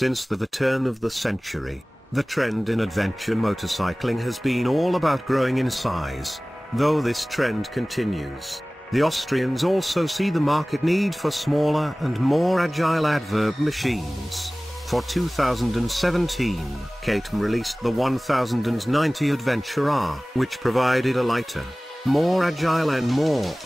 Since the, the turn of the century, the trend in adventure motorcycling has been all about growing in size. Though this trend continues, the Austrians also see the market need for smaller and more agile adverb machines. For 2017, KTM released the 1090 Adventure R, which provided a lighter, more agile and more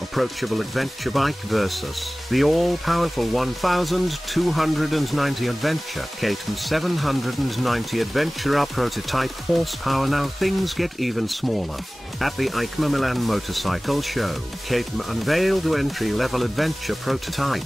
approachable adventure bike versus the all-powerful 1290 Adventure KTM 790 Adventure R prototype horsepower now things get even smaller. At the EICMA Milan Motorcycle Show KTM unveiled the entry-level adventure prototype.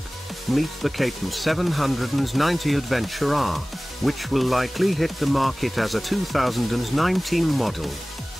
Meet the KTM 790 Adventure R, which will likely hit the market as a 2019 model.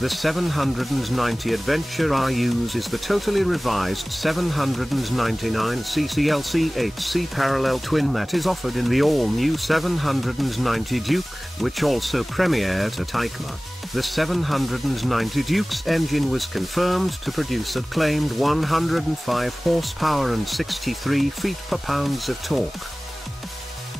The 790 Adventure R uses the totally revised 799cc LC8C parallel twin that is offered in the all-new 790 Duke, which also premiered at EICMA. The 790 Duke's engine was confirmed to produce a claimed 105 horsepower and 63 feet per pounds of torque.